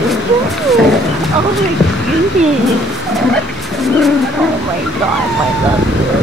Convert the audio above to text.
Oh my goodness. Oh my god, I love.